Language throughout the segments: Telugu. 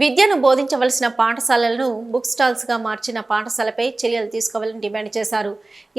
విద్యను బోధించవలసిన పాఠశాలలను బుక్ స్టాల్స్గా మార్చిన పాఠశాలపై చర్యలు తీసుకోవాలని డిమాండ్ చేశారు.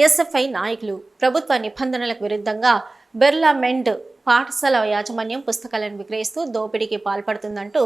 ఎస్ఎఫ్ఐ నాయకులు ప్రభుత్వ నిబంధనలకు విరుద్ధంగా బిర్లామెండ్ పాఠశాల యాజమాన్యం పుస్తకాలను విక్రయిస్తూ దోపిడీకి పాల్పడుతుందంటూ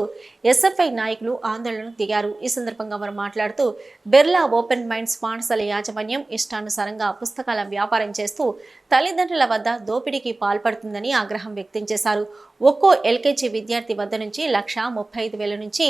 ఎస్ఎఫ్ఐ నాయకులు ఆందోళనకు దిగారు. ఈ సందర్భంగా వారు మాట్లాడుతూ బిర్లా ఓపెన్ మైండ్స్ పాఠశాల యాజమాన్యం ఇష్టానుసారంగా పుస్తకాల వ్యాపారం చేస్తూ తల్లిదండ్రుల వద్ద దోపిడీకి పాల్పడుతుందని ఆగ్రహం వ్యక్తం చేశారు. ఒక్కో ఎల్కేజీ విద్యార్థి వద్ద నుంచి లక్ష ముప్పై ఐదు వేల నుంచి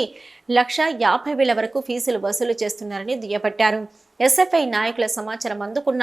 లక్ష యాభై వేల వరకు ఫీజులు వసూలు చేస్తున్నారని దుయ్యబట్టారు. ఎస్ఎఫ్ఐ నాయకుల సమాచారం అందుకున్న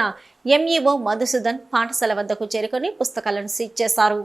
ఎంఈఓ మధుసూదన్ పాఠశాల వద్దకు చేరుకొని పుస్తకాలను సీజ్ చేశారు.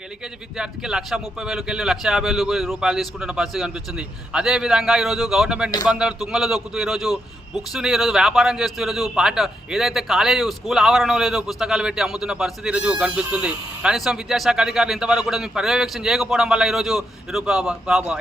ఒక ఎల్కేజీ విద్యార్థికి లక్ష ముప్పై వేలకు వెళ్ళి లక్ష యాభై వేలు రూపాయలు తీసుకుంటున్న పరిస్థితి కనిపిస్తుంది. అదేవిధంగా ఈరోజు గవర్నమెంట్ నిబంధనలు తుంగలు దొక్కుతూ ఈరోజు బుక్స్ని ఈరోజు వ్యాపారం చేస్తూ ఈరోజు పాట ఏదైతే కాలేజీ స్కూల్ ఆవరణం లేదో పుస్తకాలు పెట్టి అమ్ముతున్న పరిస్థితి ఈరోజు కనిపిస్తుంది. కనీసం విద్యాశాఖ అధికారులు ఇంతవరకు కూడా మేము పర్యవేక్షణ చేయకపోవడం వల్ల ఈరోజు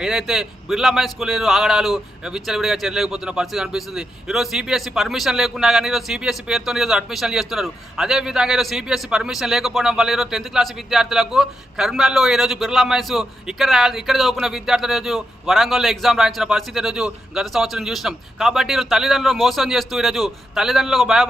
ఏదైతే బిర్లా మైన్ స్కూల్ ఈరోజు ఆగడాలు విచ్చలవిడిగా చేరలేకపోతున్న పరిస్థితి కనిపిస్తుంది. ఈరోజు సిబిఎస్ఈ పర్మిషన్ లేకున్నా కానీ ఈరోజు సిబిఎస్ఈ పేరుతో ఈరోజు అడ్మిషన్ చేస్తున్నారు. అదేవిధంగా ఈరోజు సిబిఎస్ఈ పర్మిషన్ లేకపోవడం వల్ల ఈరోజు టెన్త్ క్లాస్ విద్యార్థులకు కరీంనగర్లో ఈరోజు బిర్లా మైన్స్ ఇక్కడ ఇక్కడ చదువుకున్న విద్యార్థులు ఈరోజు వరంగల్లో ఎగ్జామ్ రాయించిన పరిస్థితి ఈరోజు గత సంవత్సరం చూసినాం. కాబట్టి ఈరోజు తల్లిదండ్రులు మోసం చేస్తూ ఈరోజు తల్లిదండ్రులకు భయ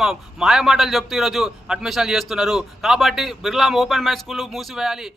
మాయమాటలు చెప్తూ ఈరోజు అడ్మిషన్లు చేస్తున్నారు. కాబట్టి బిర్లా ఓపెన్ మై స్కూల్ మూసివేయాలి.